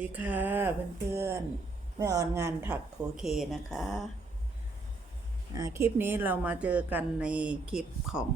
ดีค่ะเพื่อนๆแม่ออนงานถักโคเคนะคะคลิปนี้เรามาเจอกันในคลิปของ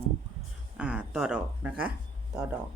อต่อดอกนะคะ ต่อดอก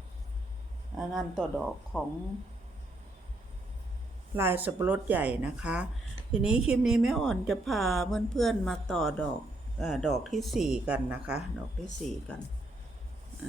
งานต่อดอกของ ลายสับปะรดใหญ่นะคะ ทีนี้คลิปนี้แม่อ่อนจะพาเพื่อนๆมาต่อดอกอดอกที่สี่กันนะคะ ดอกที่สี่กันอ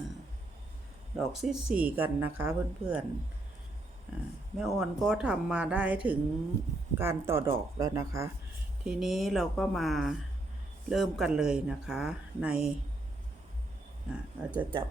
ดอกที่สี่กันนะคะเพื่อนๆอ่า แม่ออนก็ทำมาได้ถึงการต่อดอกแล้วนะคะ ทีนี้เราก็มาเริ่มกันเลยนะคะ ในเราจะจับ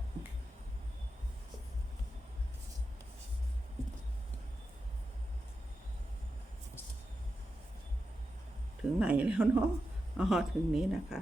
ถึงไหนแล้วเนาะอ๋อถึงนี้นะคะ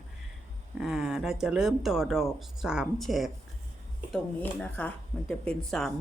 อ่า เราจะเริ่มต่อดอกสามแฉกตรงนี้นะคะ มันจะเป็นสาม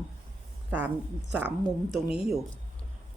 สามสามมุมตรงนี้อยู่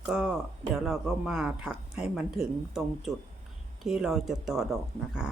ก็เดี๋ยวเราก็มาถักให้มันถึงตรงจุดที่เราจะต่อดอกนะคะ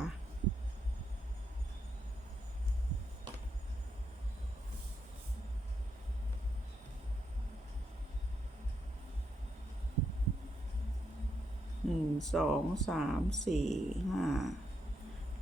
หนึ่งสองสามสี่ห้า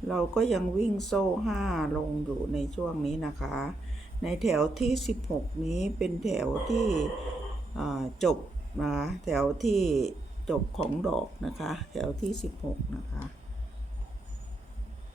เราก็ยังวิ่งโซ่ห้าลงอยู่ในช่วงนี้นะคะ ในแถวที่สิบหกนี้เป็นแถวที่จบนะคะแถวที่จบของดอกนะคะ แถวที่สิบหกนะคะ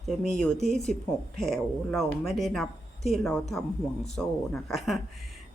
จะมีอยู่ที่สิบหกแถวเราไม่ได้นับที่เราทำห่วงโซ่นะคะ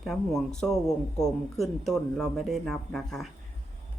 ทำห่วงโซ่วงกลมขึ้นต้นเราไม่ได้นับนะคะ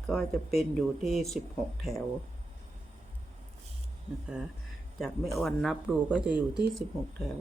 ก็จะเป็นอยู่ที่สิบหกแถวนะคะ จากไม่อ่อนนับดูก็จะอยู่ที่สิบหกแถว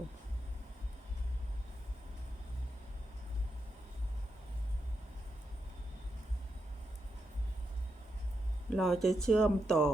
เราจะเชื่อมต่อ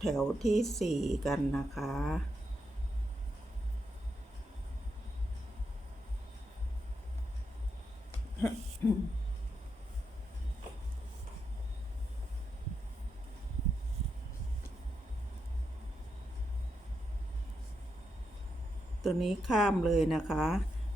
แถวที่สี่กันนะคะ ตัวนี้ข้ามเลยนะคะ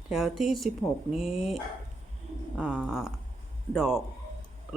แถวที่16นี้อดอก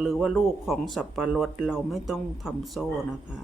หรือว่าลูกของสับปะรดเราไม่ต้องทำโซ่นะคะ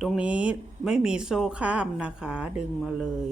ตรงนี้ไม่มีโซ่ข้ามนะคะ ดึงมาเลย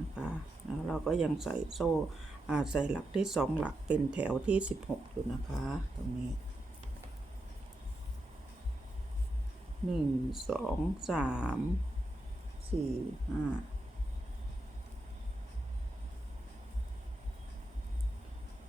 นะคะแล้วเราก็ยังใส่โซ่ใส่หลักที่สองหลักเป็นแถวที่สิบหกอยู่นะคะ ตรงนี้ หนึ่งสองสามสี่ห้า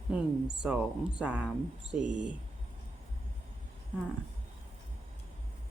หนึ่งสองสามสี่ห้า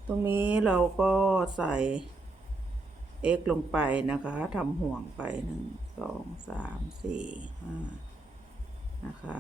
ตรงนี้เราก็ใส่ x ลงไปนะคะทำห่วงไปหนึ่งสองสามสี่ห้านะคะ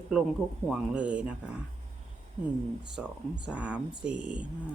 x ลงทุกห่วงเลยนะคะหนึ่งสองสามสี่ห้า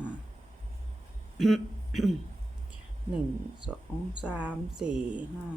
หนึ่งสองสามสี่ห้า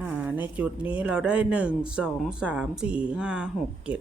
อ่าในจุดนี้เราได้หนึ่งสองสามสี่ห้าหกเจ็ด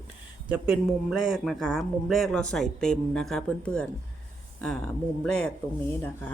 จะเป็นมุมแรกนะคะ มุมแรกเราใส่เต็มนะคะเพื่อนๆอ่ามุมแรกตรงนี้นะคะ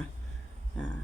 อ่า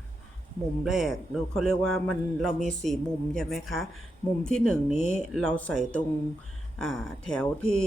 มุมแรกเราเขาเรียกว่ามันเรามีสี่มุมใช่ไหมคะ มุมที่หนึ่งนี้เราใส่ตรงอ่าแถวที่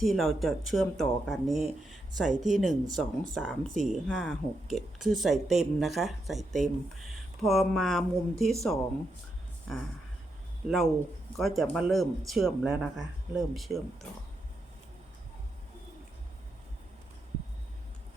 ที่เราจะเชื่อมต่อกันนี้ ใส่ที่หนึ่งสองสามสี่ห้าหกเจ็ดคือใส่เต็มนะคะ ใส่เต็ม พอมามุมที่สองอ่าเราก็จะมาเริ่มเชื่อมแล้วนะคะ เริ่มเชื่อมต่อ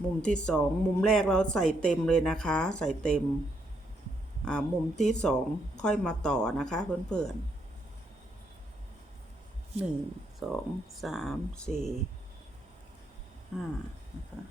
มุมที่สองมุมแรกเราใส่เต็มเลยนะคะ ใส่เต็ม อ่า มุมที่สองค่อยมาต่อนะคะเพื่อนๆหนึ่ง สองสามสี่ห้านะคะ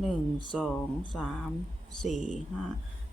หนึ่งสองสามสี่ห้า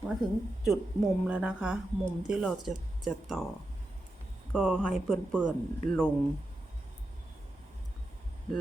มาถึงจุดมุมแล้วนะคะ มุมที่เราจะจะต่อ ก็ให้เพื่อนๆลง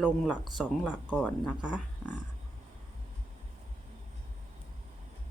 ลงหลักสองหลักก่อนนะคะอ่า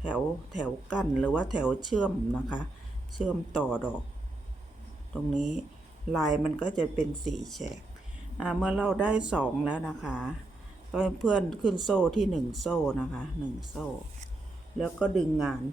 แถวแถวกั้นหรือว่าแถวเชื่อมนะคะ เชื่อมต่อดอก ตรงนี้ลายมันก็จะเป็นสีแฉกเมื่อเราได้สองแล้วนะคะก็เพื่อนขึ้นโซ่ที่หนึ่งโซ่นะคะหนึ่งโซ่ แล้วก็ดึงงาน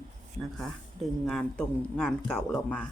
นะคะ ดึงงานตรงงานเก่าเรามา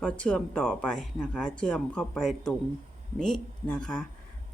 ก็เชื่อมต่อไปนะคะ เชื่อมเข้าไปตรงนี้นะคะ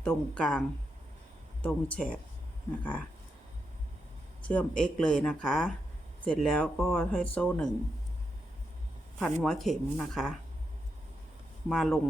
ตรงกลาง ตรงแฉกนะคะ เชื่อม x เลยนะคะ เสร็จแล้วก็ให้โซ่หนึ่งพันหัวเข็มนะคะ มาลง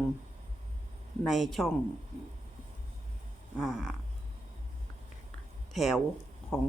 ในช่องอแถวของ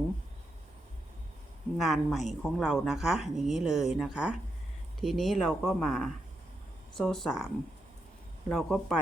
งานใหม่ของเรานะคะ อย่างนี้เลยนะคะ ทีนี้เราก็มาโซ่สามเราก็ไป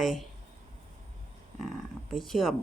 ไปเชื่อม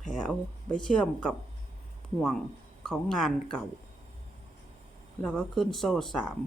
แถวไปเชื่อมกับห่วง ของงานเก่า แล้วก็ขึ้นโซ่สาม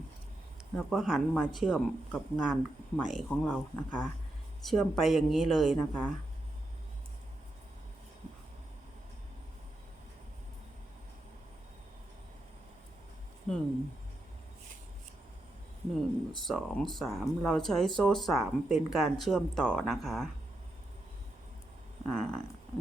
แล้วก็หันมาเชื่อมกับงานใหม่ของเรานะคะ เชื่อมไปอย่างนี้เลยนะคะ หนึ่ง หนึ่ง สอง สาม เราใช้โซ่สามเป็นการเชื่อมต่อนะคะา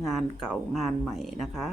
งานเก่างานใหม่นะคะ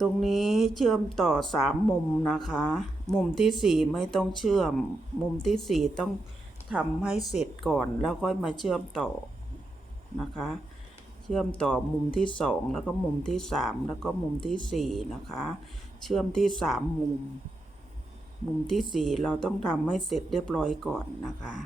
ตรงนี้เชื่อมต่อสามมุมนะคะ มุมที่สี่ไม่ต้องเชื่อม มุมที่สี่ต้องทำให้เสร็จก่อนแล้วค่อยมาเชื่อมต่อนะคะ เชื่อมต่อมุมที่สองแล้วก็มุมที่สามแล้วก็มุมที่สี่นะคะ เชื่อมที่สามมุม มุมที่สี่เราต้องทำให้เสร็จเรียบร้อยก่อนนะคะ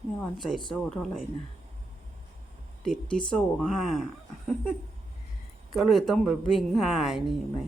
แม่วันใส่โซ่เท่าไหร่นะ ติดที่โซ่ห้า ก็เลยต้องแบบวิ่งห้านี่เห็นไหม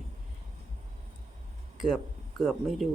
เกือบเกือบไม่ดู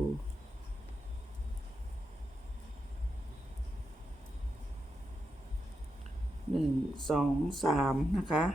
หนึ่งสองสามนะคะ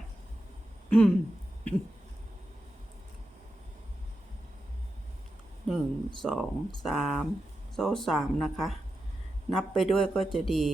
หนึ่งสองสามโซ่สามนะคะ นับไปด้วยก็จะดี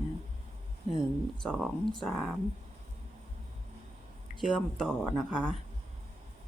นะ หนึ่งสองสามเชื่อมต่อนะคะ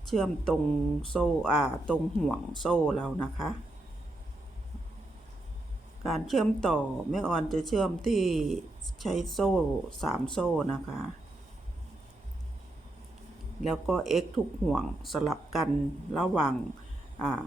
เชื่อมตรงโซ่อ่าตรงห่วงโซ่เรานะคะ การเชื่อมต่อแม่ออนจะเชื่อมที่ใช้โซ่สามโซ่นะคะ แล้วก็ x ทุกห่วงสลับกันระหว่างอ่า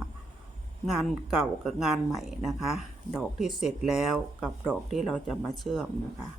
งานเก่ากับงานใหม่นะคะ ดอกที่เสร็จแล้วกับดอกที่เราจะมาเชื่อมนะคะ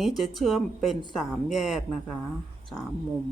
นี้จะเชื่อมเป็นสามแยกนะคะสามมุม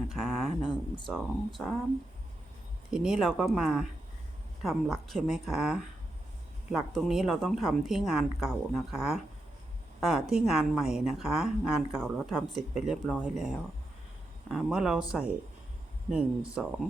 นะคะหนึ่งสองสามทีนี้เราก็มาทำหลักใช่ไหมคะ หลักตรงนี้เราต้องทำที่งานเก่านะคะที่งานใหม่นะคะ งานเก่าเราทำเสร็จไปเรียบร้อยแล้ว เมื่อเราใส่หนึ่งสอง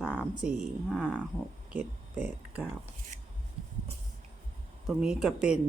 สามสี่ห้าหกเจ็ดแปดเก้า รงนี้ก็เป็น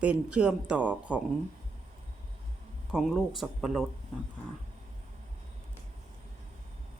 เป็นเชื่อมต่อของของลูกสับปะรดนะคะ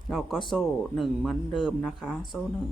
เราก็โซ่หนึ่งเหมือนเดิมนะคะ โซ่หนึ่ง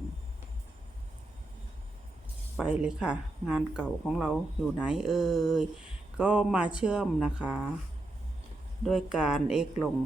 ไปเลยค่ะ งานเก่าของเราอยู่ไหนเอ่ยก็มาเชื่อมนะคะ ด้วยการ x ลง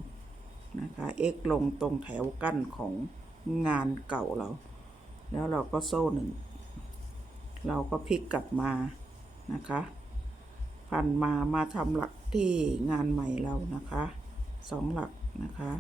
นะคะ x ลงตรงแถวกั้นของงานเก่าเรา แล้วเราก็โซ่หนึ่ง เราก็พลิกกลับมานะคะ พันมามาทำหลักที่งานใหม่เรานะคะสองหลักนะคะ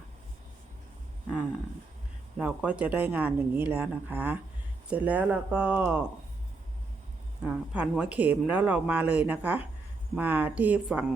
อ่าเราก็จะได้งานอย่างนี้แล้วนะคะ เสร็จแล้วเราก็อ่าพันหัวเข็มแล้วเรามาเลยนะคะ มาที่ฝั่ง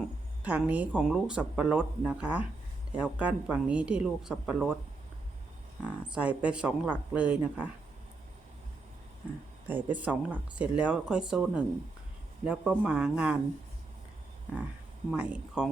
ทางนี้ของลูกสับปะรดนะคะ แถวกั้นฝั่งนี้ที่ลูกสับปะรดอ่าใส่ไปสองหลักเลยนะคะ ใส่ไปสองหลักเสร็จแล้วค่อยโซ่หนึ่งแล้วก็มางานใหม่ของ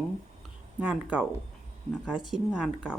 งานเก่านะคะ ชิ้นงานเก่า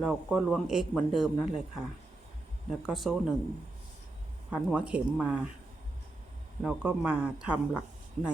เราก็ล้วง x เหมือนเดิมนั่นเลยค่ะ แล้วก็โซ่หนึ่งพันหัวเข็มมา เราก็มาทำหลักใน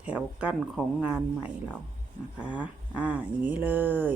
แถวกั้นของงานใหม่เรานะคะ อ่า อย่างนี้เลย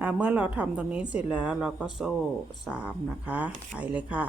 อ่า เมื่อเราทำตรงนี้เสร็จแล้วเราก็โซ่สามนะคะ ไปเลยค่ะ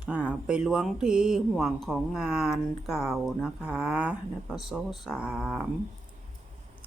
อ่า ไปล้วงที่ห่วงของงานเก่านะคะ แล้วก็โซ่สาม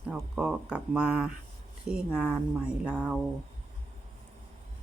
แล้วก็กลับมาที่งานใหม่เรา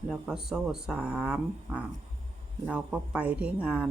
แล้วก็โซ่สามอ่าเราก็ไปที่งาน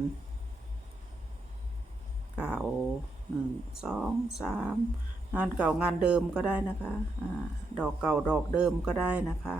เก่าหนึ่งสองสามงานเก่างานเดิมก็ได้นะคะอ่าดอกเก่าดอกเดิมก็ได้นะคะ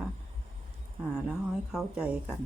อ่าแล้วให้เข้าใจกัน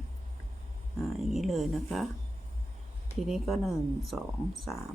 อ่าอย่างนี้เลยนะคะ ทีนี้ก็หนึ่งสองสาม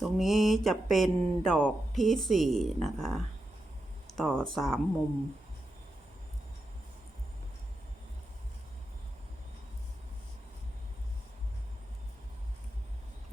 ตรงนี้จะเป็นดอกที่สี่นะคะ ต่อสามมุม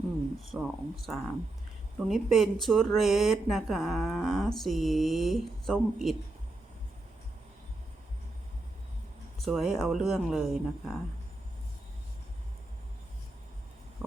หนึ่งสองสาม ตรงนี้เป็นชุดเรดนะคะ สีส้มอิด สวยเอาเรื่องเลยนะคะ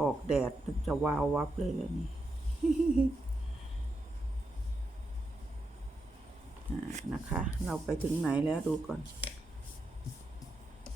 ออกแดดมันจะวาววับเลยเลยนี่นะคะ เราไปถึงไหนแล้วดูก่อน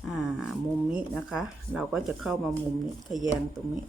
อ่า มุมนี้นะคะ เราก็จะเข้ามามุมนี้ทะแยงตรงนี้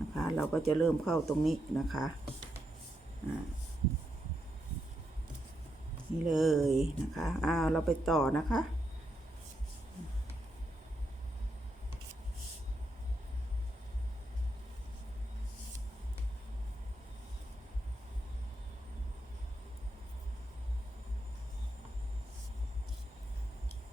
นะคะ เราก็จะเริ่มเข้าตรงนี้นะคะ อ่า นี่เลยนะคะ อ้าว เราไปต่อนะคะ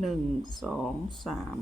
หนึ่งสองสาม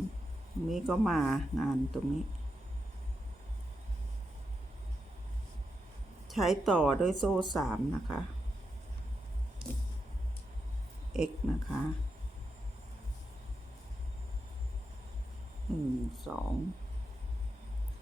ตรงนี้ก็มางานตรงนี้ ใช้ต่อด้วยโซ่สามนะคะ x นะคะหนึ่งสอง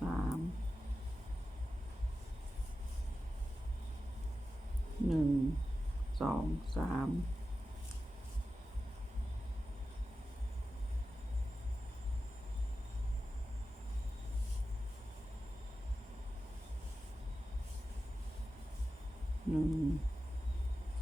สามหนึ่งสองสาม หนึ่ง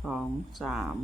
สองสาม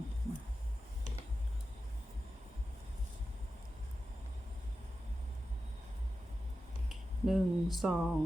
หนึ่งสอง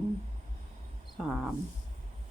สาม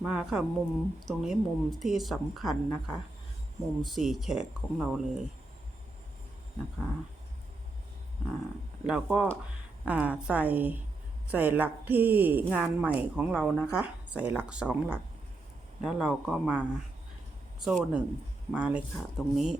มาค่ะมุมตรงนี้มุมที่สำคัญนะคะ มุมสี่แฉกของเราเลยนะคะเราก็ใส่ใส่หลักที่งานใหม่ของเรานะคะ ใส่หลักสองหลัก แล้วเราก็มาโซ่หนึ่งมาเลยค่ะ ตรงนี้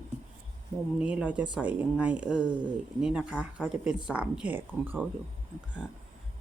มุมนี้เราจะใส่ยังไงเอ่ยนี่นะคะเขาจะเป็นสามแฉกของเขาอยู่นะคะ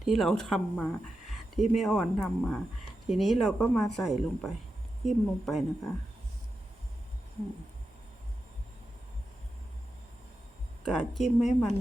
ที่เราทำมาที่ไม่อ่อนทำมา ทีนี้เราก็มาใส่ลงไปจิ้มลงไปนะคะกะจิ้มให้มัน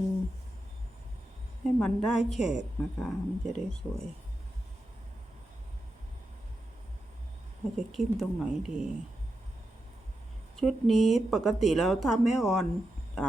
ให้มันได้แฉกนะคะ มันจะได้สวย เราจะกิ้มตรงไหนดี ชุดนี้ปกติแล้วถ้าแม่ออนอ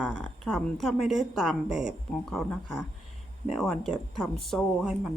ทำถ้าไม่ได้ตามแบบของเขานะคะ แม่ออนจะทำโซ่ให้มัน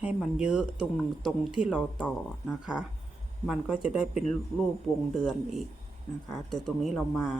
ให้มันเยอะตรงตรงที่เราต่อนะคะ มันก็จะได้เป็นรูปวงเดือนอีกนะคะ แต่ตรงนี้เรามา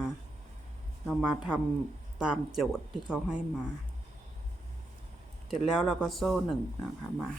เรามาทำตามโจทย์ที่เขาให้มา เสร็จแล้วเราก็โซ่หนึ่งนะคะมา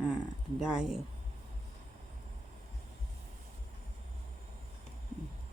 อ่าได้อยู่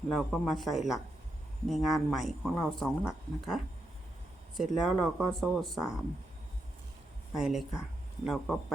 เราก็มาใส่หลักในงานใหม่ของเราสองหลักนะคะ เสร็จแล้วเราก็โซ่สามไปเลยค่ะ เราก็ไป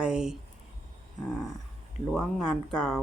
ล้วงงานเก่า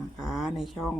นะคะในช่อง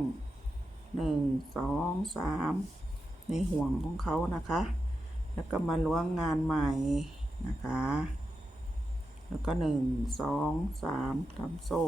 หนึ่งสองสามในห่วงของเขานะคะ แล้วก็มาล้วงงานใหม่นะคะ แล้วก็หนึ่งสองสามทำโซ่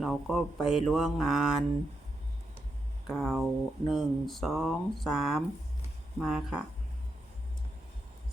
เราก็ไปล้วงงาน เก่าหนึ่งสองสามมาค่ะ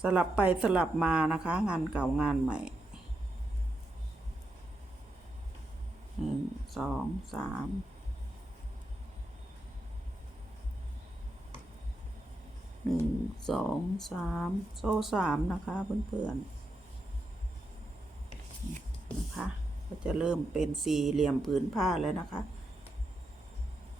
สลับไปสลับมานะคะ งานเก่างานใหม่หนึ่งสองสามหนึ่งสองสามโซ่สามนะคะเพื่อนๆนะคะ ก็จะเริ่มเป็นสี่เหลี่ยมผืนผ้าแล้วนะคะ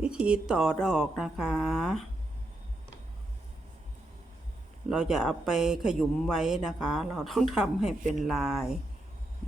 วิธีต่อดอกนะคะ เราจะเอาไปขยุมไว้นะคะ เราต้องทำให้เป็นลาย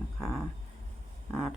นะคะ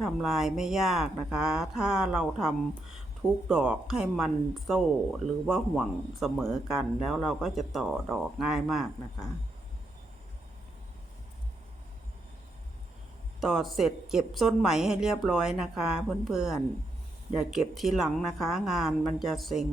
ทำลายไม่ยากนะคะ ถ้าเราทำทุกดอกให้มันโซ่หรือว่าห่วงเสมอกันแล้วเราก็จะต่อดอกง่ายมากนะคะ ต่อเสร็จเก็บส้นไหมให้เรียบร้อยนะคะ เพื่อนๆ อย่าเก็บทีหลังนะคะ งานมันจะเซ็ง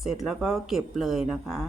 เสร็จแล้วก็เก็บเลยนะคะ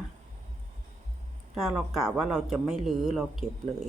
ถ้าเรากะว่าเราจะไม่รื้อเราเก็บเลย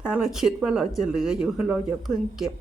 ถ้าเราคิดว่าเราจะรื้ออยู่เราจะเพิ่งเก็บ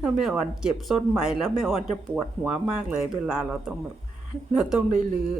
ถ้าแม่อ่อนเจ็บส้นใหม่แล้วแม่อ่อนจะปวดหัวมากเลย เวลาเราต้องแบบเราต้องได้รื้อ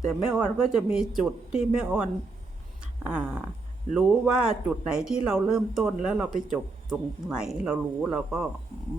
แต่แม่อ่อนก็จะมีจุดที่แม่อ่อน อ่า รู้ว่าจุดไหนที่เราเริ่มต้นแล้วเราไปจบตรงไหนเรารู้เราก็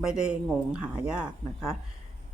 ไม่ได้งงหายากนะคะ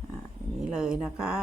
อ่าอย่างนี้เลยนะคะ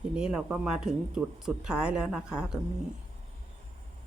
ทีนี้เราก็มาถึงจุดสุดท้ายแล้วนะคะ ตรงนี้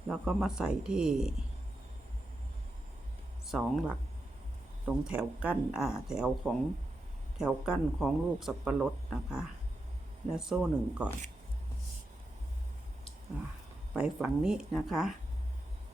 เราก็มาใส่ที่สองหลัก ตรงแถวกั้นอ่าแถวของแถวกั้นของลูกสับปะรดนะคะ และโซ่หนึ่งก่อนอไปฝั่งนี้นะคะ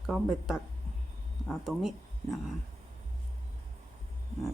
ก็ไปตักเอาตรงนี้นะคะ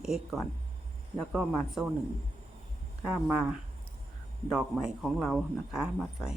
เอ็กก่อน แล้วก็มาโซ่หนึ่งข้ามาดอกใหม่ของเรานะคะ มาใส่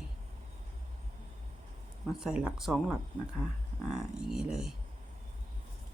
มาใส่หลักสองหลักนะคะ อ่า อย่างนี้เลย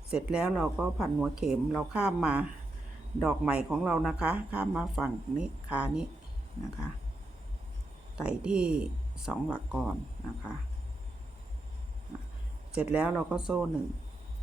เสร็จแล้วเราก็พันหัวเข็มเราข้ามมาดอกใหม่ของเรานะคะ ข้ามมาฝั่งนี้ขานี้นะคะ ใส่ที่สองหลักก่อนนะคะ เสร็จแล้วเราก็โซ่หนึ่ง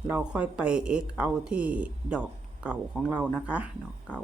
เราค่อยไป x เอาที่ดอกเก่าของเรานะคะ ดอกเก่า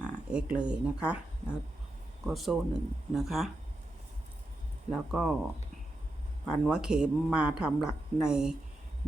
อ่า x เลยนะคะ แล้วก็โซ่หนึ่งนะคะ แล้วก็พันหัวเข็มมาทำหลักใน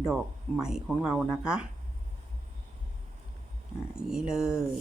ดอกใหม่ของเรานะคะอ่าอย่างนี้เลย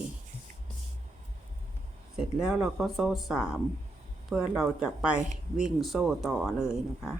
เสร็จแล้วเราก็โซ่สามเพื่อเราจะไปวิ่งโซ่ต่อเลยนะคะ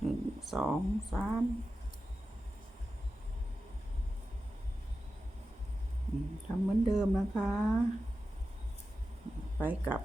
หนึ่ง สองสามทำเหมือนเดิมนะคะ ไปกับ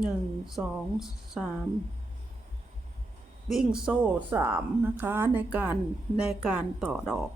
หนึ่ง สอง สาม วิ่งโซ่สามนะคะในการในการต่อดอก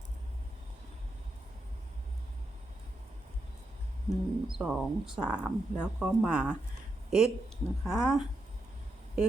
หนึ่งสองสามแล้วก็มา x นะคะ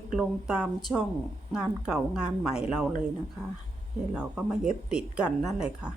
x ลงตามช่องงานเก่างานใหม่เราเลยนะคะที่เราก็มาเย็บติดกันนั่นเลยค่ะ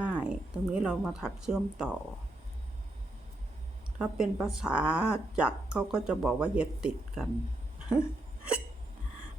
ง่ายๆ ตรงนี้เรามาถักเชื่อมต่อ ถ้าเป็นภาษาจักเขาก็จะบอกว่าเย็บติดกัน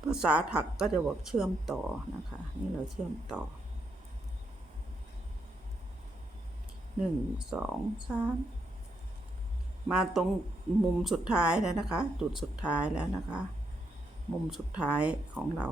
ภาษาถักก็จะบอกเชื่อมต่อนะคะ นี่เราเชื่อมต่อหนึ่งสองสามมาตรงมุมสุดท้ายแล้วนะคะ จุดสุดท้ายแล้วนะคะ มุมสุดท้ายของเรา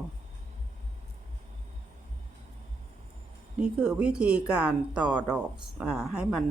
นี่คือวิธีการต่อดอกอ่าให้มัน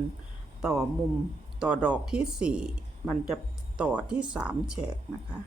ต่อมุมต่อดอกที่สี่มันจะต่อที่สามแฉกนะคะ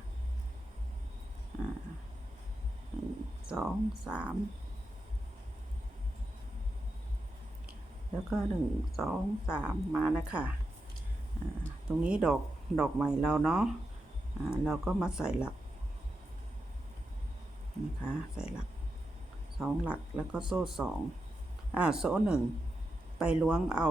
อ่า สองสามแล้วก็หนึ่งสองสามมานะคะอ่าตรงนี้ดอกดอกใหม่เราเนาะเราก็มาใส่หลักนะคะใส่หลักสองหลักแล้วก็โซ่สองอ่าโซ่หนึ่งไปล้วงเอา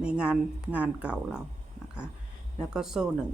ในงานงานเก่าเรานะคะ แล้วก็โซ่หนึ่ง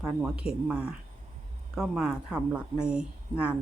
พันหัวเข็มมา ก็มาทำหลักในงาน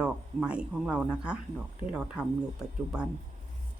ดอกใหม่ของเรานะคะ ดอกที่เราทำอยู่ปัจจุบัน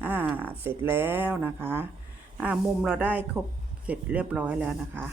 อ่า เสร็จแล้วนะคะ อ่า มุมเราได้ครบเสร็จเรียบร้อยแล้วนะคะ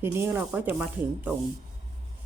ทีนี้เราก็จะมาถึงตรง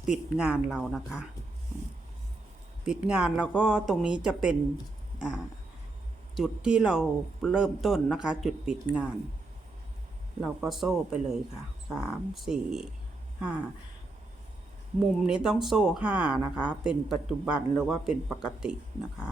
ปิดงานเรานะคะ ปิดงานเราก็ตรงนี้จะเป็นอ่าจุดที่เราเริ่มต้นนะคะ จุดปิดงาน เราก็โซ่ไปเลยค่ะสามสี่ห้า มุมนี้ต้องโซ่ห้านะคะ เป็นปัจจุบันหรือว่าเป็นปกตินะคะ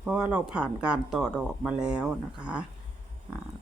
เพราะว่าเราผ่านการต่อดอกมาแล้วนะคะ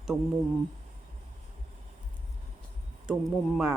ตรงมุม ตรงมุมอ่า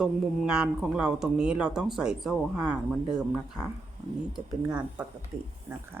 ตรงมุมงานของเราตรงนี้เราต้องใส่โซ่ห้าเหมือนเดิมนะคะ อันนี้จะเป็นงานปกตินะคะ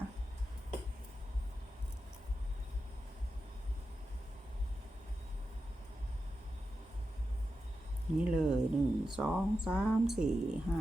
นี่เลยหนึ่งสองสามสี่ห้า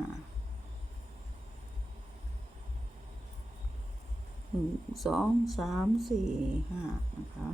หนึ่งสองสามสี่ห้านะคะ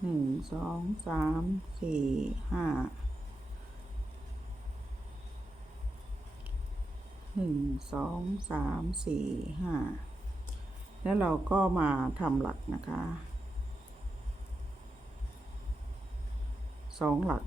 หนึ่งสองสามสี่ห้าหนึ่งสองสามสี่ห้าแล้วเราก็มาทำหลักนะคะ สองหลัก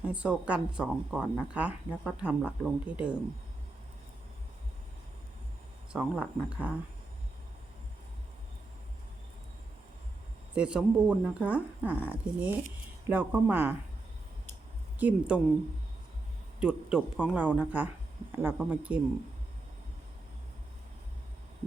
ให้โซ่กันสองก่อนนะคะ แล้วก็ทำหลักลงที่เดิมสองหลักนะคะ เสร็จสมบูรณ์นะคะอ่าทีนี้เราก็มาจิ้มตรงจุดจบของเรานะคะ เราก็มาจิ้ม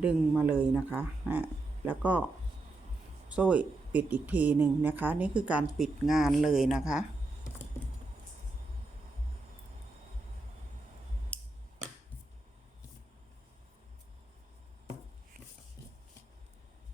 ดึงมาเลยนะคะะแล้วก็โซ่ ปิดอีกทีหนึ่งนะคะ นี่คือการปิดงานเลยนะคะ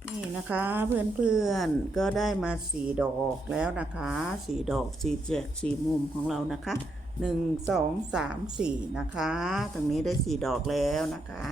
นี่นะคะเพื่อนๆก็ได้มาสี่ดอกแล้วนะคะสี่ดอกสี่แจกสี่มุมของเรานะคะหนึ่งสองสามสี่นะคะ ตรงนี้ได้สี่ดอกแล้วนะคะ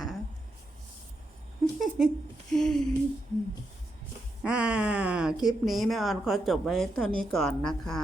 อ่าคลิปนี้แม่ออนขอจบไว้เท่านี้ก่อนนะคะ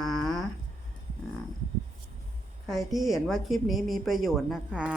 ใครที่เห็นว่าคลิปนี้มีประโยชน์นะคะ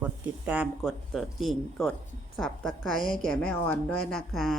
กดติดตามกดตัวจริงกดสับตะไคร้ให้แก่แม่ออนด้วยนะคะ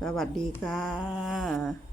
สวัสดีค่ะ